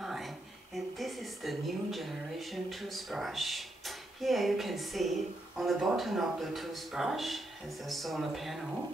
Hi, and this is the new generation toothbrush. Here you can see on the bottom of the toothbrush has a solar panel.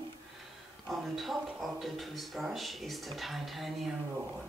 On the top of the toothbrush is the titanium rod.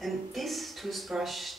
And this toothbrush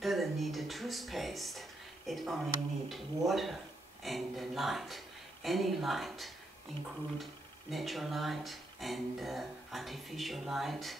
doesn't need a toothpaste. It only needs water and the light. Any light include natural light and uh, artificial light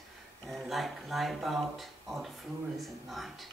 uh, like light bulb or the fluorescent light.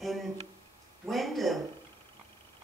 And when the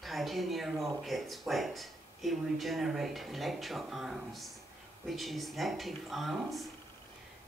titanium rod gets wet, it will generate electron ions, which is negative ions.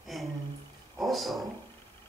And also,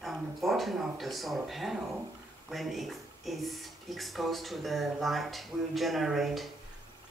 on the bottom of the solar panel, when it is exposed to the light, will generate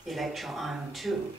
electron ion too.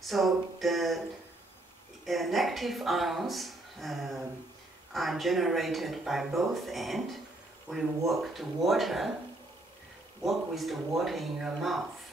So the uh, negative ions um, are generated by both end. We work the water, work with the water in your mouth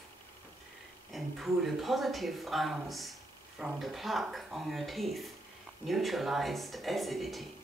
and pull the positive ions from the plaque on your teeth, neutralize the acidity.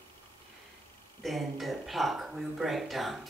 Then the plaque will break down,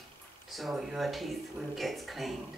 so your teeth will get cleaned.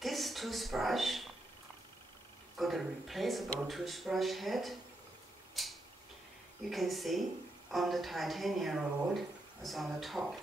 This toothbrush got a replaceable toothbrush head. You can see on the titanium rod is on the top.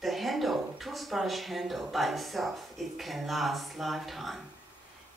The handle, toothbrush handle by itself, it can last lifetime.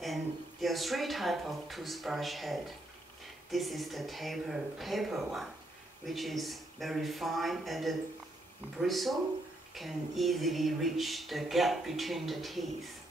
And there are three type of toothbrush head. This is the taper, taper one, which is very fine and the bristle can easily reach the gap between the teeth.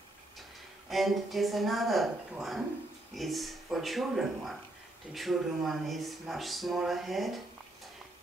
And there's another one, it's for children one. The children one is much smaller head.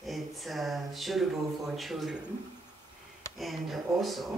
It's uh, suitable for children. And also,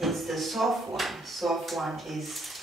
it's the soft one. Soft one is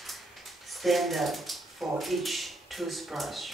standard for each toothbrush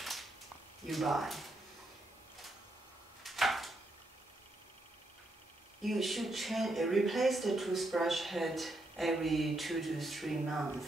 you buy. You should change, replace the toothbrush head every two to three months.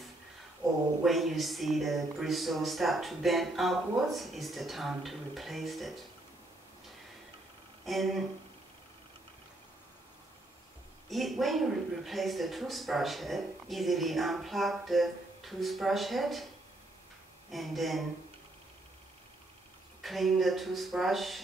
Or when you see the bristle start to bend outwards, it's the time to replace it. And it, when you re replace the toothbrush head, easily unplug the toothbrush head and then clean the toothbrush,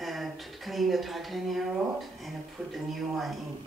uh, to clean the titanium rod and put the new one in,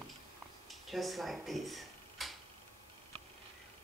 just like this.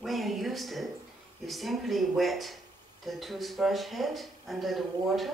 When you used it, you simply wet the toothbrush head under the water.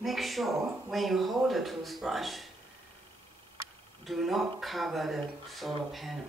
Make sure when you hold the toothbrush, do not cover the solar panel.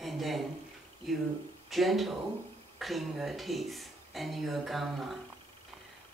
And then you gentle clean your teeth and your gum line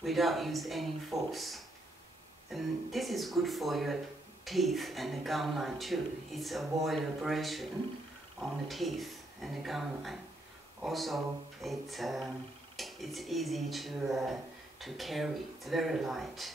without use any force. And this is good for your teeth and the gum line too. It's avoid abrasion on the teeth and the gum line. Also, it's um, it's easy to uh, to carry. It's very light,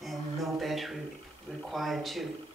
and no battery required too.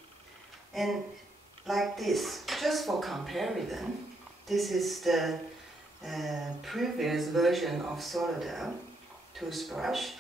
And like this, just for comparison, this is the uh, previous version of Soladey toothbrush.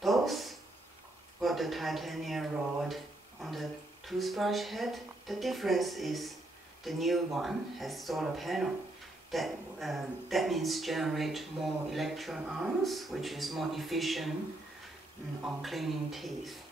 Both got the titanium rod on the toothbrush head. The difference is the new one has solar panel. That, um, that means generate more electron ions, which is more efficient um, on cleaning teeth.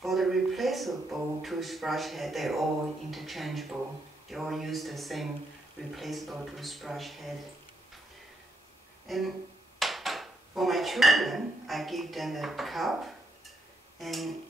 For the replaceable toothbrush head, they're all interchangeable. They all use the same replaceable toothbrush head. And I give them the cup and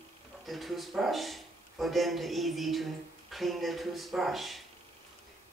the toothbrush for them to easy to clean the toothbrush.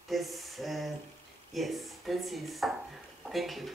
This, uh, yes, this is, thank you.